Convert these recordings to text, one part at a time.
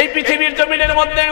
এই পৃথিবীর জমিনের মধ্যে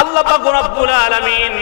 আল্লাহ রব্বুল আলামিন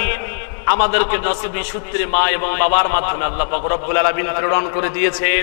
আমাদেরকে নসিবি সূত্রে মা এবং বাবার মাধ্যমে আল্লাহ রব্বুল আলামিন প্রেরণ করে দিয়েছেন।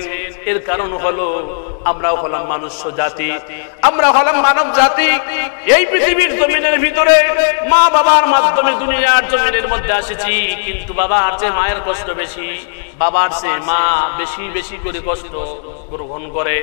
এর কারণ হলো আমরাও হলাম মানুষ্য জাতি আমরা হলাম মানব জাতি। এই পৃথিবীর জমিনের ভিতরে মা বাবার মাধ্যমে দুনিয়ার জমিনের মধ্যে আসেছি, কিন্তু বাবার চেয়ে মায়ের কষ্ট বেশি, বাবার চেয়ে মা বেশি বেশি করে কষ্ট গ্রহণ করে।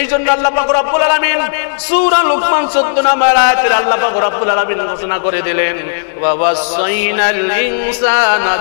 এই জন্য আল্লাহ পাক রব্বুল আলামিন সূরা লুকমান 14 নম্বর আয়াতে আল্লাহ পাক রব্বুল আলামিন ঘোষণা করে দিলেন, ওয়া ওয়াসাইনাল ইনসানা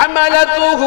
حملته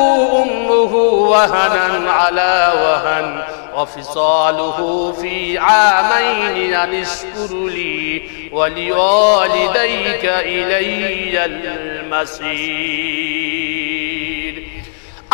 أمه وهنا على وهن وفصاله في عامين أن اشكر لي ولوالديك إلي المسير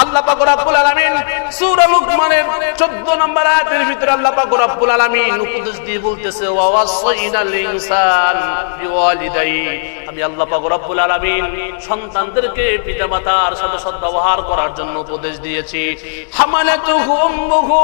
আল্লাহ পাক রব্বুল আলামিন সূরা লুকমানের 14 নম্বর আয়াতের ভিতরে সাথে সদ্ব্যবহার করার জন্য উপদেশ দিয়েছি। হামালাতুহু উম্মুহু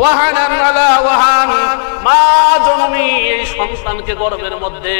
ওয়াহানান আলা ওয়াহান, মা জননী সন্তানকে গর্বের মধ্যে,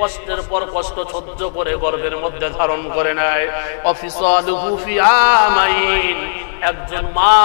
কষ্টের পর কষ্ট, সহ্য করে গর্বের মধ্যে ধারণ করে নেয়। একজন মা,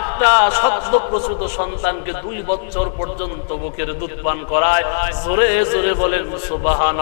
একটা সদ্য প্রসূত সন্তানকে দুই বছর পর্যন্ত বুকের দুধ পান করায়, জোরে জোরে বলেন সুবাহান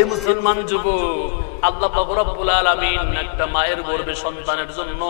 এ মুসলমান যুবক, আল্লাহ রব্বুল আলামিন একটা মায়ের গর্ভে সন্তানের জন্য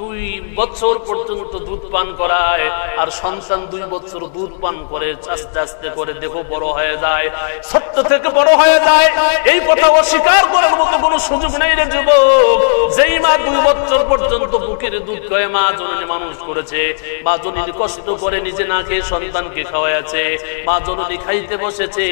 দুই বছর পর্যন্ত দুধ পান করায়, আর সন্তান দুই বছর দুধ পান করে আস্তে আস্তে করে দেখো বড় হয়ে যায়, ছোট্ট থেকে বড় হয়ে যায়। এই কথা অস্বীকার করার মতো কোনো সুযোগ নেই রে যুবক। যেই মা দুই বছর পর্যন্ত বুকের দুধ কয়ে মা জননী মানুষ করেছে, মা জননী কষ্ট করে নিজে না খেয়ে সন্তানকে খাওয়াইছে মা জননী খাইতে বসেছে,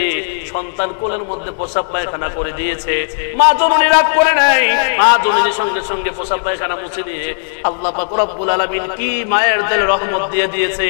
সন্তান কোলের মধ্যে পোশাক পায়খানা করে দিয়েছে। মা জননী রাগ করে নাই। মা জননীর সঙ্গে সঙ্গে পোশাক পায়খানা মুছে দিয়ে আল্লাহ পাক রব্বুল আলামিন কি মায়ের দিল রহমত দিয়ে দিয়েছে।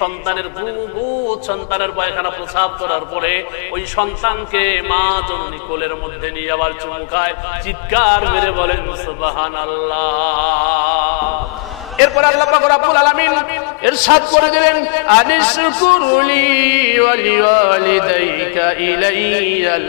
সন্তানের বুবুত সন্তানের পায়খানা প্রসাব করার পরে ওই সন্তানকে মা জননী কোলের মধ্যে নিয়ে আবার চুমু চিৎকার মেরে বলেন, সুবহানাল্লাহ। এরপর আল্লাহ পাক রব্বুল আলামিন ইরশাদ করে দিলেন, আনিশকুরুলি ওয়ালি ওয়ালিদাইকা ইলাইয়াল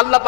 আল্লাহ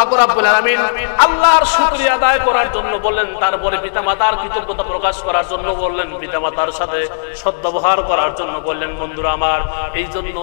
আল্লাহর শুক্রিয়া আদায় করার জন্য বললেন, তারপরে পিতামাতার কৃতজ্ঞতা প্রকাশ করার জন্য বললেন, পিতামাতার সাথে সদ্ব্যবহার করার জন্য বললেন, বন্ধুরা আমার এই জন্য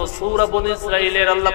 আল্লাহ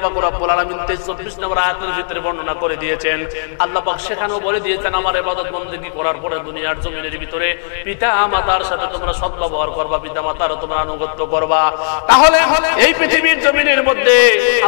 আলমিন চব্বিশ নম্বর ভিতরে বর্ণনা করে দিয়েছেন, আল্লাহ পাক সেখানেও বলে দিয়েছেন, আমার এবাদত বন্দী করার পরে দুনিয়ার জমিনের ভিতরে পিতা মাতার সাথে তোমরা সদ্ব্যবহার করবা পিতা মাতার তোমরা আনুগত্য করবা। তাহলে এই পৃথিবীর জমিনের মধ্যে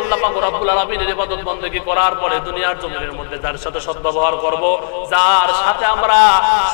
আল্লাহ পাকুর আব্বুল আলমিনের এবাদত বন্দী করার পরে দুনিয়ার জমিনের মধ্যে যার সাথে সদ্ব্যবহার করব, যার সাথে আমরা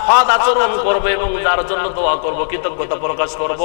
সদ আচরণ করব এবং যার জন্য দোয়া করব, কৃতজ্ঞতা প্রকাশ করব,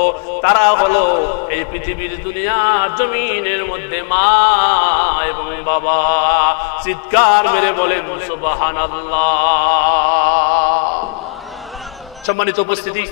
তারা হলো এই পৃথিবীর দুনিয়ার জমিনের মধ্যে মা এবং বাবা। চিৎকার মেরে বলেন, সুবহানাল্লাহ। সম্মানিত উপস্থিতি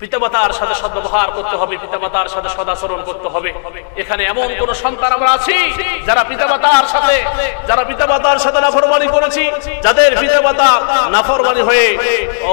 পিতামাতার সাথে সদ্ব্যবহার করতে হবে, পিতামাতার সাথে সদাচরণ করতে হবে। এখানে এমন কোন সন্তান আমরা আছি, যারা পিতামাতার সাথে, যারা পিতামাতার সাথে নাফরমানি করেছি, যাদের পিতামাতা নাফরমানি হয়ে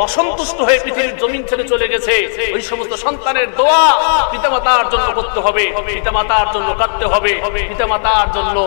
অসন্তুষ্ট হয়ে পৃথিবীর জমিন ছেড়ে চলে গেছে, ওই সমস্ত সন্তানের দোয়া পিতামাতার জন্য করতে হবে, পিতামাতার জন্য কাঁদতে হবে, পিতামাতার জন্য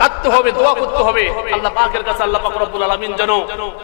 কাঁদতে হবে, দোয়া করতে হবে। আল্লাহ পাকের কাছে আল্লাহ পাক রব্বুল আলামিন যেন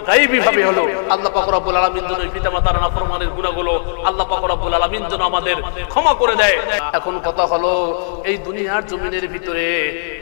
গায়েবী ভাবে হলো। আল্লাহ পাক রব্বুল আলামিন যেন পিতা মাতার নাফরমানের গুনাহগুলো আল্লাহ পাক রব্বুল আলামিন যেন আমাদের ক্ষমা করে দেয়। এখন কথা হলো, এই দুনিয়ার জমিনের ভিতরে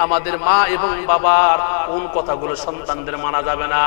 আমাদের মা এবং বাবার কোন কথাগুলো সন্তানদের মানা যাবে না।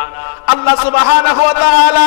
আল্লাহ সুবহানাহু ওয়া তাআলা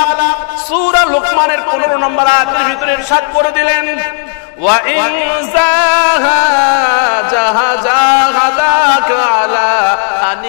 সূরা লুকমানের 15 নম্বর আয়াতের ভিতরে ইরশাদ করে দিলেন, ওয়া ইন জাহা জাহা জাহাদাকা أن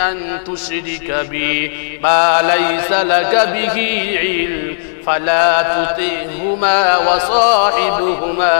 أن تشرك بي ما ليس لك به علم فلا تطعهما وصاحبهما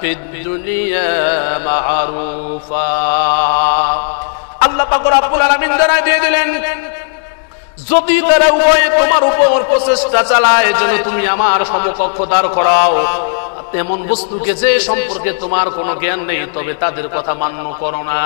في الدنيا معروفا আল্লাহ পাক রব্বুল আলামিন জানাই দিয়ে দিলেন যদি তারা উভয়ে তোমার উপর প্রচেষ্টা চালায় যেন তুমি আমার সমকক্ষ দাঁড় করাও তেমন বস্তুকে যে সম্পর্কে তোমার কোনো জ্ঞান নেই, তবে তাদের কথা মান্য করো না।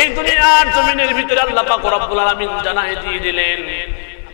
এই দুনিয়ার জমিনের ভিতরে আল্লাহ পাক রব্বুল আলামিন জানাই দিয়ে দিলেন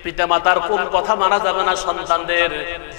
পিতামাতার কোন কথা মানা যাবে না সন্তানদের?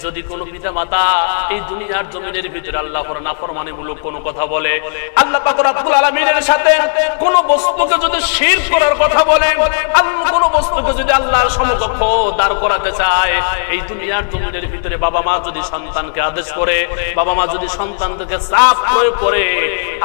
যদি কোনো পিতামাতা এই দুনিয়ার জমিনের ভিতরে আল্লাহর নাফরমানিমূলক কোনো কথা বলে, আল্লাহ পাক রব্বুল আলামিনের সাথে কোন বস্তুকে যদি শিরক করার কথা বলে কোন বস্তুকে যদি আল্লাহর সমকক্ষ দাঁড় করাতে চায়, এই দুনিয়ার জমিনের ভিতরে বাবা মা যদি সন্তানকে আদেশ করে, বাবা মা যদি সন্তানকে চাপ প্রয়োগ করে,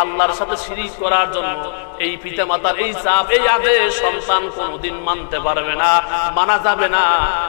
আল্লাহর সাথে শিরিক করার জন্য এই পিতামাতার এই চাপ, এই আদেশ সন্তান কোনোদিন মানতে পারবে না। মানা যাবে না।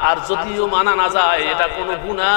আর যদিও মানা না যায়, এটা কোনো গুণা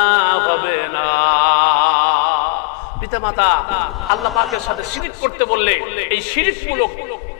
হবে না। পিতা মাতা আল্লাহ পাকের সাথে শিরিক করতে বললে এই শিরিকমূলক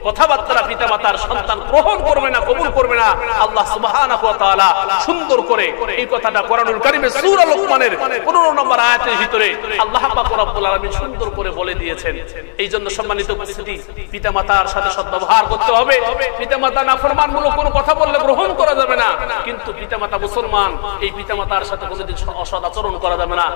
কথাবার্তা পিতামাতার সন্তান গ্রহণ করবে না, কবুল করবে না, আল্লাহ সুবহানাহু ওয়া তাআলা সুন্দর করে এই কথাটা কোরআনুল কারীমে সূরা লোকমানের 15 নম্বর আয়াতের ভিতরে আল্লাহ পাক রব্বুল আলামিন সুন্দর করে বলে দিয়েছেন। এই জন্য সম্মানিত উপস্থিতি, পিতামাতার সাথে সদ্ব্যবহার করতে হবে। পিতামাতা নাফরমানমূলক কোনো কথা বললে গ্রহণ করা যাবে না। কিন্তু পিতামাতা মুসলমান, এই পিতামাতার সাথে কোনোদিন অসৎ আচরণ করা যাবে না।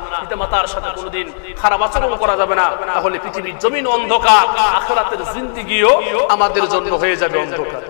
পিতামাতার সাথে কোনোদিন খারাপ আচরণ করা যাবে না। তাহলে পৃথিবীর জমিন অন্ধকার, আখরাতের জিন্দিগিও আমাদের জন্য হয়ে যাবে অন্ধকার।